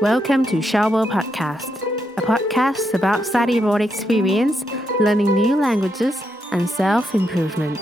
Welcome to Shower Podcast, a podcast about study abroad experience, learning new languages, and self improvement.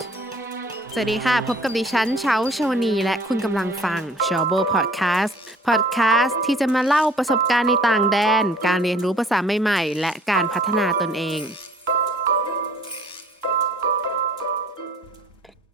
สวัสดีค่ะ พบกับดิฉันเช้าชวนี และคุณกำลังฟัง s h o w b o Podcast Podcast ที่จะมาเล่าประสบการณ์ในต่างแดน การเรียนรู้ภาษาใหม่ ๆ และการพัฒนาตนเอง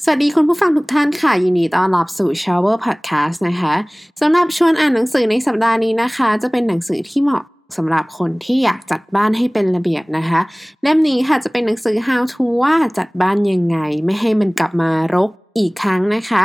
สวัสดีคุณผู้ฟังทุกท่านค่ะยินดีต้อนรับสู่ Shower Podcast นะคะสำหรับชวนอ่านหนังสือในสัปดาห์นี้นะคะ จะเป็นหนังสือที่เหมาะสำหรับคนที่อยากจัดบ้านให้เป็นระเบียบนะคะ เล่มนี้ค่ะจะเป็นหนังสือ How to ว่าจัดบ้านยังไง ไม่ให้มันกลับมารกอีกครั้งนะคะ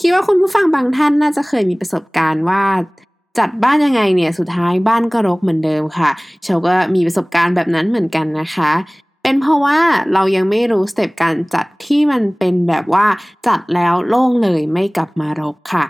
คิดว่าคุณผู้ฟังบางท่านน่าจะเคยมีประสบการณ์ว่าจัดบ้านยังไงเนี่ยสุดท้ายบ้านก็รกเหมือนเดิมค่ะเชาก็มีประสบการณ์แบบนั้นเหมือนกันนะคะ เป็นเพราะว่าเรายังไม่รู้สเต็ปการจัดที่มันเป็นแบบว่าจัดแล้วโล่งเลยไม่กลับมารกค่ะ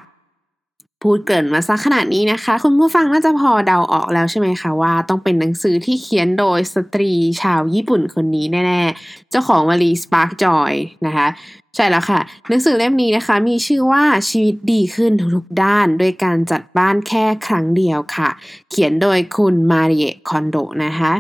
พูดเกินมาสักขนาดนี้นะคะ คุณผู้ฟังน่าจะพอเดาออกแล้วใช่ไหมคะว่า ต้องเป็นหนังสือที่เขียนโดยสตรีชาวญี่ปุ่นคนนี้แน่ๆ เจ้าของวลี Spark Joy นะคะใช่แล้วค่ะ หนังสือเล่มนี้นะคะมีชื่อว่าชีวิตดีขึ้นทุกๆด้าน ด้วยการจัดบ้านแค่ครั้งเดียวค่ะ เขียนโดยคุณมาริเอคอนโดนะคะ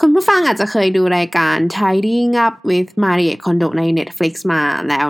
คุณผู้ฟังอาจจะเคยดูรายการ Tidying Up with Marie Kondo ใน Netflix มาแล้ว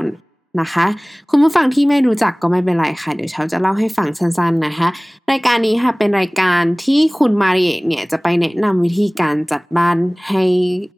นะคะ คุณผู้ฟังที่ไม่รู้จักก็ไม่เป็นไรค่ะ เดี๋ยวเช้าจะเล่าให้ฟังสั้นๆนะคะ รายการนี้ค่ะเป็นรายการที่คุณมาริเอเนี่ยจะไปแนะนำวิธีการจัดบ้านให้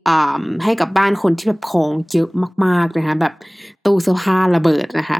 อ่าให้กับบ้านคนที่แบบของเยอะมากๆนะคะแบบตู้เสื้อผ้าระเบิดนะคะ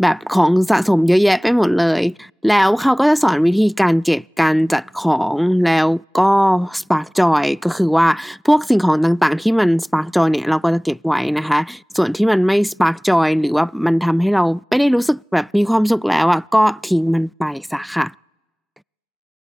แบบของสะสมเยอะแยะไปหมดเลย แล้วเขาก็จะสอนวิธีการเก็บการจัดของแล้วก็ Spark Joy ก็คือว่าพวกสิ่งของต่างๆ ที่มัน Spark Joy เนี่ยเราก็จะเก็บไว้นะคะ ส่วนที่มันไม่ Spark Joy หรือว่ามันทำให้เราไม่ได้รู้สึกแบบมีความสุขแล้วอะก็ทิ้งมันไปซะค่ะ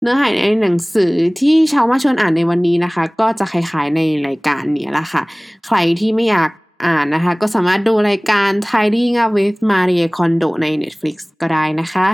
เนื้อหาในหนังสือที่ชาวมาชวนอ่านในวันนี้นะคะ ก็จะคล้ายๆในรายการเนี้ยละค่ะ ใครที่ไม่อยาก อ่านนะคะ ก็สามารถดูรายการ Tidying Up with Marie Kondo ใน Netflix ก็ได้นะคะ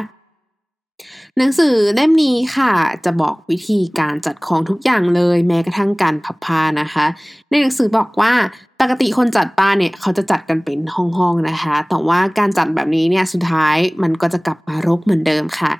หนังสือเล่มนี้ค่ะ จะบอกวิธีการจัดของทุกอย่างเลยแม้กระทั่งการพับผ้านะคะ ในหนังสือบอกว่าปกติคนจัดบ้านเนี่ยเขาจะจัดกันเป็นห้องๆนะคะ แต่ว่าการจัดแบบนี้เนี่ยสุดท้ายมันก็จะกลับมารกเหมือนเดิมค่ะ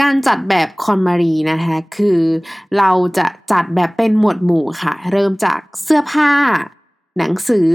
การจัดแบบคอนมารีนะคะคือเราจะจัดแบบเป็นหมวดหมู่ค่ะ เริ่มจากเสื้อผ้า หนังสือ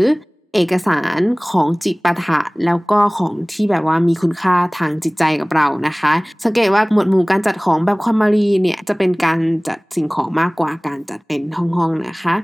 เอกสารของจิตปาถะแล้วก็ของที่แบบว่ามีคุณค่าทางจิตใจกับเรานะคะ สังเกตว่าหมวดหมู่การจัดของแบบ KonMari เนี่ยจะเป็นการจัดสิ่งของมากกว่าการจัดเป็นห้องๆนะคะ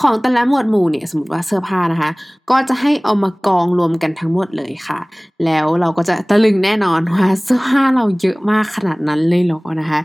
ของแต่ละหมวดหมู่เนี่ยสมมติว่าเสื้อผ้านะคะ ก็จะให้เอามากองรวมกันทั้งหมดเลยค่ะ แล้วเราก็จะตะลึงแน่นอนว่าเสื้อผ้าเราเยอะมากขนาดนั้นเลยหรอนะคะ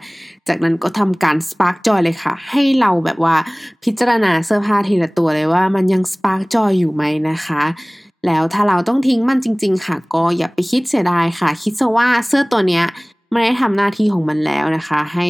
จากนั้นก็ทำการ spark joy เลยค่ะ ให้เราแบบว่าพิจารณาเสื้อผ้าทีละตัวเลยว่ามันยัง spark joy อยู่ไหมนะคะแล้วถ้าเราต้องทิ้งมันจริง ๆ ค่ะ ก็อย่าไปคิดเสียดายค่ะ คิดซะว่าเสื้อตัวเนี้ยไม่ได้ทำหน้าที่ของมันแล้วนะคะ ให้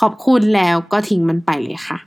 ขอบคุณแล้วก็ทิ้งมันไปเลยค่ะ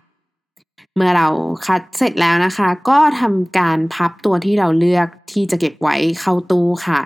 เมื่อเราคัดเสร็จแล้วนะคะ ก็ทำการพับตัวที่เราเลือกที่จะเก็บไว้เข้าตู้ค่ะ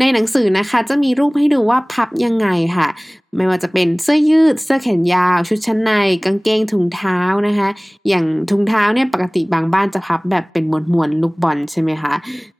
ในหนังสือนะคะจะมีรูปให้ดูว่าพับยังไงค่ะ ไม่ว่าจะเป็นเสื้อยืด เสื้อแขนยาว ชุดชั้นใน กางเกงถุงเท้านะคะ อย่างถุงเท้าเนี่ยปกติบางบ้านจะพับแบบเป็นมวนมวนลูกบอลใช่ไหมคะ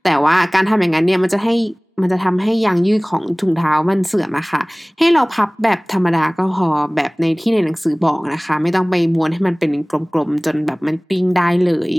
แต่ว่าการทำอย่างนั้นเนี่ยมันจะให้ มันจะทำให้ยางยืดของถุงเท้ามันเสื่อมอะค่ะ ให้เราพับแบบธรรมดาก็พอแบบในที่ในหนังสือบอกนะคะ ไม่ต้องไปม้วนให้มันเป็นกลมๆจนแบบมันปิ้งได้เลย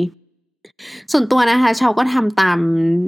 ส่วนตัวนะคะชาวก็ทำตาม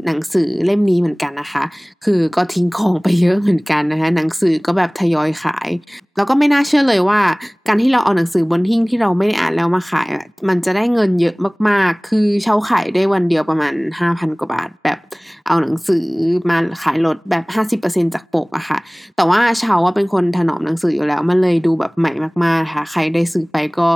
หนังสือเล่มนี้เหมือนกันนะคะ คือก็ทิ้งของไปเยอะเหมือนกันนะคะหนังสือก็แบบทยอยขาย แล้วก็ไม่น่าเชื่อเลยว่า การที่เราเอาหนังสือบนทิ้งที่เราไม่ได้อ่านแล้วมาขาย มันจะได้เงินเยอะมากๆ คือเช่าขายได้วันเดียวประมาณห้าพันกว่าบาท แบบเอาหนังสือมาขายลดแบบห้าสิบเปอร์เซ็นจากปกอะค่ะ แต่ว่าชาวว่าเป็นคนถนอมหนังสืออยู่แล้วมันเลยดูแบบใหม่มากๆค่ะ ใครได้ซื้อไปก็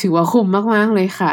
ถือว่าคุ้มมากๆเลยค่ะ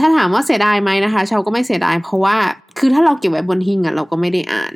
ถ้าถามว่าเสียดายไหมนะคะชาวก็ไม่เสียดายเพราะว่าคือถ้าเราเก็บไว้บนหิ้งอะเราก็ไม่ได้อ่าน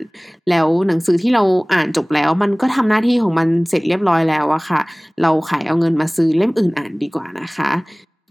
แล้วหนังสือที่เราอ่านจบแล้ว มันก็ทำหน้าที่ของมันเสร็จเรียบร้อยแล้วอะค่ะ เราขายเอาเงินมาซื้อเล่มอื่นอ่านดีกว่านะคะ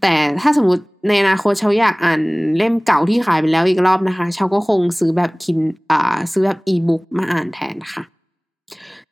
แต่ถ้าสมมติในอนาคตเชาอยากอ่านเล่มเก่าที่ขายไปแล้วอีกรอบนะคะเชาก็คงซื้อแบบคินอ่าซื้อแบบอีบุ๊กมาอ่านแทนค่ะ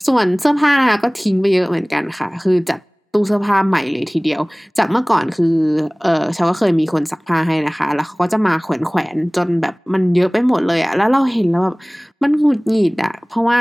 ส่วนเสื้อผ้านะคะก็ทิ้งไปเยอะเหมือนกันค่ะ คือจัด ตู้เสื้อผ้าใหม่เลยทีเดียว จากเมื่อก่อนคือ เออชาวก็เคยมีคนซักผ้าให้นะคะ แล้วเขาก็จะมาแขวนแขวนจนแบบมันเยอะไปหมดเลยอะแล้วเราเห็นแล้วแบบมันหงุดหงิดอะเพราะว่า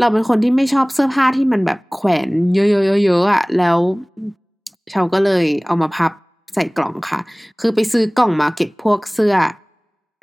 เราเป็นคนที่ไม่ชอบเสื้อผ้าที่มันแบบแขวนเยอะๆๆๆอะแล้วเชาก็เลยเอามาพับใส่กล่องค่ะ คือไปซื้อกล่องมาเก็บพวกเสื้อ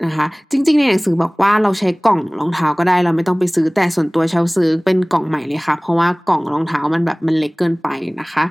นะคะจริงๆในหนังสือบอกว่าเราใช้กล่องรองเท้าก็ได้เราไม่ต้องไปซื้อแต่ส่วนตัวเชาซื้อเป็นกล่องใหม่เลยค่ะ เพราะว่ากล่องรองเท้ามันแบบมันเล็กเกินไปนะคะ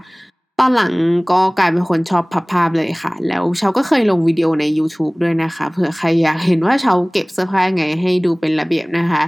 ตอนหลังก็กลายเป็นคนชอบพับภาพเลยค่ะ แล้วเชาก็เคยลงวิดีโอใน YouTube ด้วยนะคะเผื่อใครอยากเห็นว่าเชาเก็บเสื้อผ้ายังไงให้ดูเป็นระเบียบนะคะ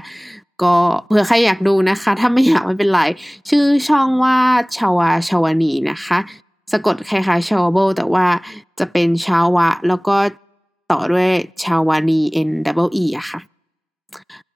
ก็เผื่อใครอยากดูนะคะ ถ้าไม่อยากไม่เป็นไร ชื่อช่องว่าชาวาชาวานีนะคะ สะกดคล้ายๆชาวาโบแต่ว่าจะเป็นชาวะแล้วก็ ต่อด้วยชาวานี N W E อะค่ะ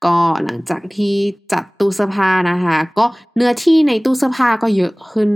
ก็หลังจากที่จัดตู้เสื้อผ้านะคะ ก็เนื้อที่ในตู้เสื้อผ้าก็เยอะขึ้น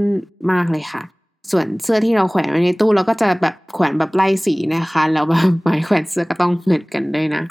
มากเลยค่ะ ส่วนเสื้อที่เราแขวนไว้ในตู้เราก็จะแบบแขวนแบบไล่สีนะคะ แล้วแบบไม้แขวนเสื้อก็ต้องเหมือนกันด้วยนะ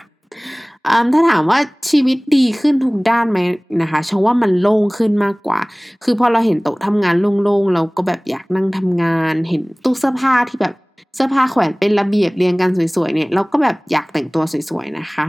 ถ้าถามว่าชีวิตดีขึ้นทุกด้านไหมนะคะฉันว่ามันโล่งขึ้นมากกว่า คือพอเราเห็นโต๊ะทำงานโล่งๆ เราก็แบบอยากนั่งทำงาน เห็นตู้เสื้อผ้าที่แบบ เสื้อผ้าแขวนเป็นระเบียบเรียงกันสวยๆเนี่ยเราก็แบบอยากแต่งตัวสวยๆนะคะ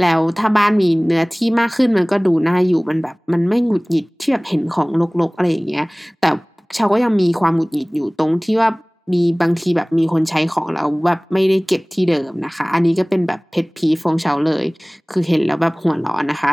แล้วถ้าบ้านมีเนื้อที่มากขึ้นมันก็ดูน่าอยู่มันแบบ มันไม่หงุดหงิดที่แบบเห็นของรกๆอะไรอย่างเงี้ย แต่ชาวก็ยังมีความหงุดหงิดอยู่ตรงที่ว่ามีบางทีแบบมีคนใช้ของเราแบบไม่ได้เก็บที่เดิมนะคะ อันนี้ก็เป็นแบบเพชรพีฟงเชาเลย คือเห็นแล้วแบบหัวร้อนนะคะ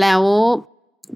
แล้ว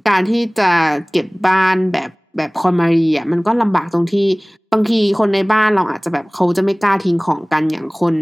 การที่จะเก็บบ้านแบบ แบบคอนมารีอะมันก็ลำบากตรงที่บางทีคนในบ้านเราอาจจะแบบเขาจะไม่กล้าทิ้งของกันอย่างคน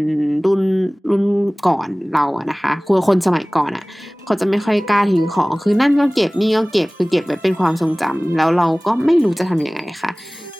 รุ่นรุ่นก่อนเราอะนะคะคือคนสมัยก่อนอะเขาจะไม่ค่อยกล้าทิ้งของ คือนั่นก็เก็บนี่ก็เก็บคือเก็บไว้เป็นความทรงจำแล้วเราก็ไม่รู้จะทำยังไงค่ะ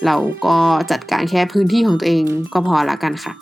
เราก็จัดการแค่พื้นที่ของตัวเองก็พอละกันค่ะ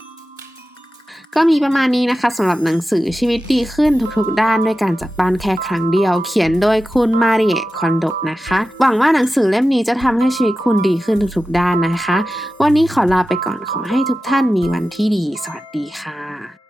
ก็มีประมาณนี้นะคะสำหรับหนังสือชีวิตดีขึ้นทุกๆ ด้านด้วยการจัดบ้านแค่ครั้งเดียว เขียนโดยคุณมาริเอคอนโดนะคะ หวังว่าหนังสือเล่มนี้จะทำให้ชีวิตคุณดีขึ้นทุกๆ ด้านนะคะ วันนี้ขอลาไปก่อนขอให้ทุกท่านมีวันที่ดี สวัสดีค่ะ